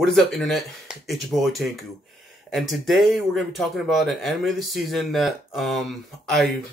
What is up, Internet? It's your boy Tanku. And today we're going to be talking about an anime of the season that um, I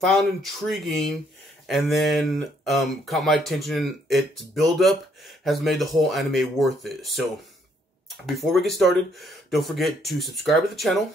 found intriguing and then um, caught my attention. Its build-up has made the whole anime worth it. So, before we get started, don't forget to subscribe to the channel,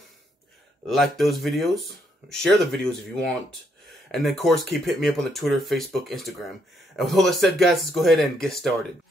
like those videos, share the videos if you want, and then, of course, keep hitting me up on the Twitter, Facebook, Instagram. And with all that said, guys, let's go ahead and get started.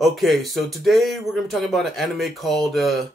Okay, so today we're going to be talking about an anime called uh,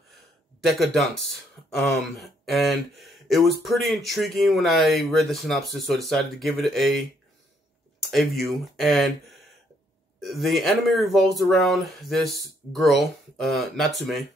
Deca-Dence. Um, and it was pretty intriguing when I read the synopsis, so I decided to give it a a view. And the anime revolves around this girl, uh, Natsume.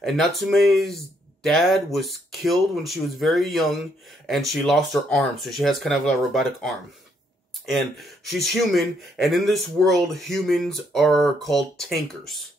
And Natsume's dad was killed when she was very young, and she lost her arm, so she has kind of a robotic arm and she's human and in this world humans are called tankers.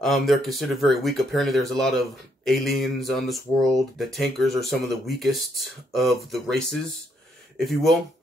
Um, they're considered very weak. Apparently there's a lot of aliens on this world. The tankers are some of the weakest of the races if you will.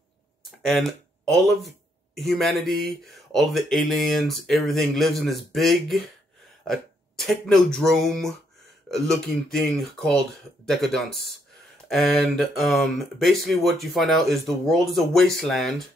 And all of humanity all of the aliens everything lives in this big a technodrome looking thing called Deca-Dence. And um, basically what you find out is the world is a wasteland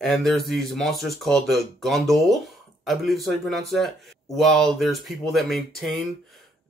and there's these monsters called the Gondol, I believe is how you pronounce that. While there's people that maintain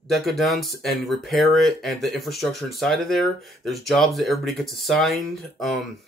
Deca-Dence and repair it and the infrastructure inside of there, there's jobs that everybody gets assigned. Um,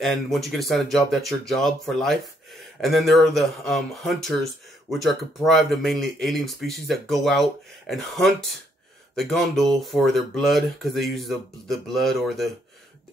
and once you get assigned a job, that's your job for life. And then there are the um, hunters, which are comprised of mainly alien species that go out and hunt the gondol for their blood because they use the the blood or the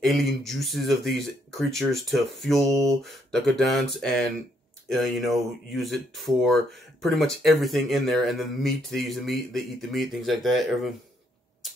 alien juices of these creatures to fuel the Deca-Dence and uh, you know use it for pretty much everything in there and the meat they use the meat they eat the meat things like that everything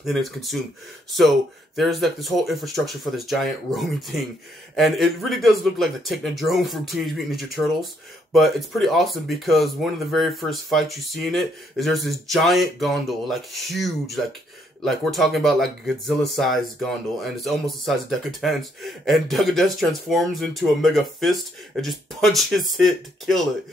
then it's consumed. So there's like this whole infrastructure for this giant roaming thing. And it really does look like the technodrome from teenage mutant ninja turtles but it's pretty awesome because one of the very first fights you see in it is there's this giant gondol like huge like like we're talking about like a Godzilla sized gondol, and it's almost the size of Deca-Dence. And Deca-Dence transforms into a mega fist and just punches it to kill it.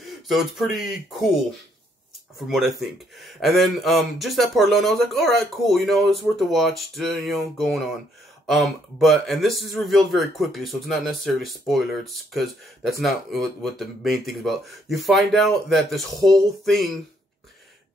So it's pretty cool, from what I think. And then um, just that part alone, I was like, all right, cool. You know, it's worth the watch. To, you know, going on. Um, but and this is revealed very quickly, so it's not necessarily spoiler. It's because that's not what, what the main thing is about. You find out that this whole thing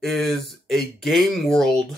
is a game world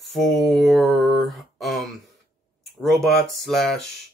for um, robots slash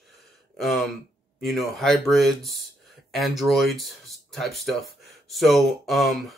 um, you know hybrids, androids type stuff. So um,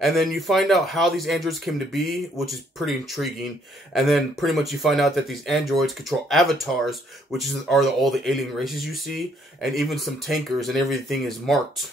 and then you find out how these androids came to be, which is pretty intriguing. And then pretty much you find out that these androids control avatars, which is are the, all the alien races you see, and even some tankers, and everything is marked.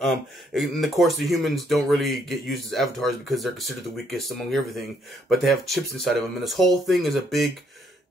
Um, in the course, the humans don't really get used as avatars because they're considered the weakest among everything, but they have chips inside of them, and this whole thing is a big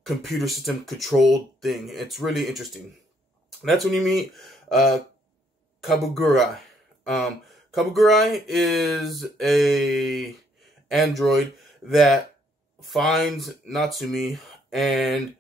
computer system controlled thing. It's really interesting. And that's when you meet uh, Kaburagi. Um, Kaburagi is a android that finds Natsume and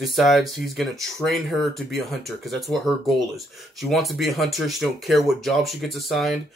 decides he's going to train her to be a hunter because that's what her goal is. She wants to be a hunter. She don't care what job she gets assigned.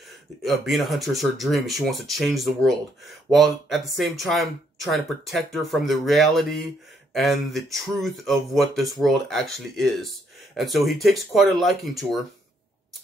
Uh, being a hunter is her dream. She wants to change the world while at the same time trying to protect her from the reality and the truth of what this world actually is. And so he takes quite a liking to her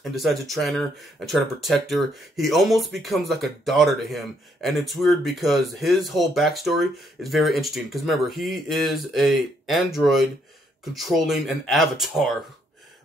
and decides to train her and try to protect her. He almost becomes like a daughter to him. And it's weird because his whole backstory is very interesting. Because remember, he is a android controlling an avatar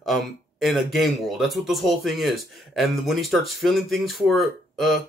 um, in a game world. That's what this whole thing is. And when he starts feeling things for uh,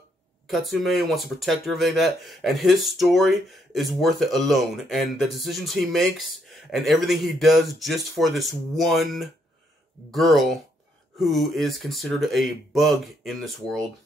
Katsume and wants to protect her, like that, and his story is worth it alone. And the decisions he makes and everything he does just for this one girl who is considered a bug in this world.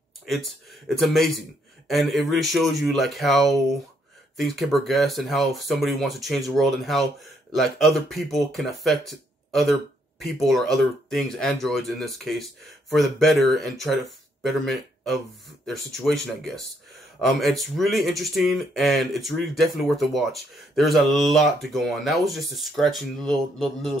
It's it's amazing. And it really shows you like how things can progress and how somebody wants to change the world and how like other people can affect other people or other things, androids in this case, for the better and try to betterment of their situation, I guess. Um, it's really interesting and it's really definitely worth a watch. There's a lot to go on. That was just a scratching little little, little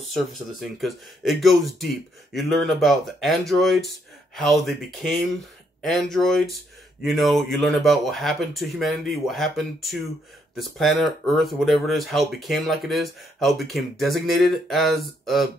surface of this thing because it goes deep. You learn about the androids, how they became androids. You know, you learn about what happened to humanity, what happened to this planet Earth or whatever it is, how it became like it is, how it became designated as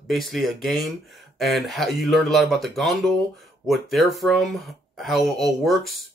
basically a game, and how you learned a lot about the Gondol, what they're from, how it all works.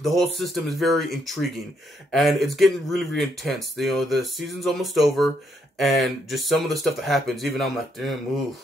The whole system is very intriguing, and it's getting really, really intense. You know, the season's almost over, and just some of the stuff that happens, even I'm like, damn, ooh,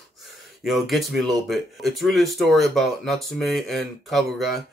you know, gets me a little bit. It's really a story about Natsume and Kabuga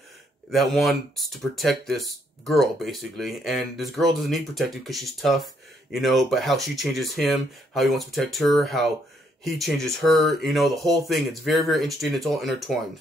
that wants to protect this girl, basically, and this girl doesn't need protecting because she's tough, you know, but how she changes him, how he wants to protect her, how he changes her, you know, the whole thing. It's very, very interesting. It's all intertwined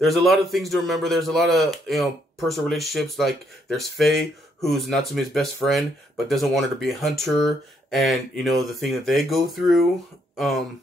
there's a lot of things to remember. There's a lot of, you know, personal relationships. Like there's Faye, who's Natsume's best friend, but doesn't want her to be a hunter. And, you know, the thing that they go through, um,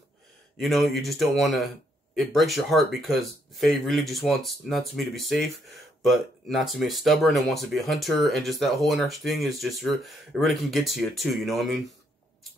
you know, you just don't want to, it breaks your heart because Faye really just wants Natsume to be safe. But Natsume is stubborn and wants to be a hunter. And just that whole inner thing is just, it really can get to you too, you know what I mean?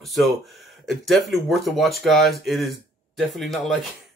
So, it's definitely worth the watch, guys. It is definitely not like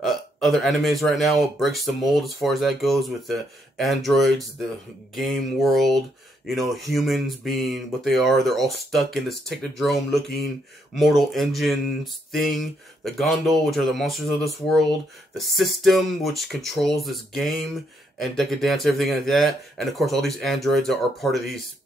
uh, other animes right now. It breaks the mold as far as that goes with the androids, the game world, you know, humans being what they are. They're all stuck in this technodrome looking mortal engines thing. The Gondol, which are the monsters of this world. The system, which controls this game and Deca-Dence, everything like that. And of course, all these androids are, are part of these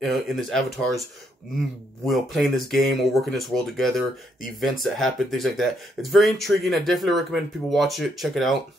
in these avatars will play in this game or work in this world together, the events that happen, things like that. It's very intriguing. I definitely recommend people watch it, check it out.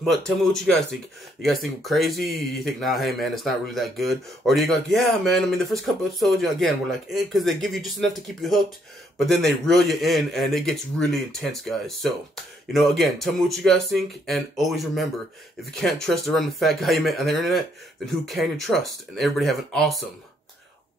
But tell me what you guys think. You guys think crazy? You think, nah, hey, man, it's not really that good? Or do you go, like, yeah, man, I mean, the first couple episodes, you know, again, we're like, eh, because they give you just enough to keep you hooked, but then they reel you in, and it gets really intense, guys. So, you know, again, tell me what you guys think, and always remember, if you can't trust the random fat guy you met on the internet, then who can you trust? And everybody have an awesome,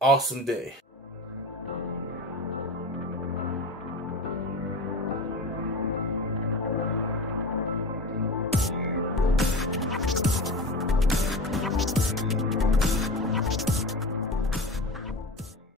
awesome day.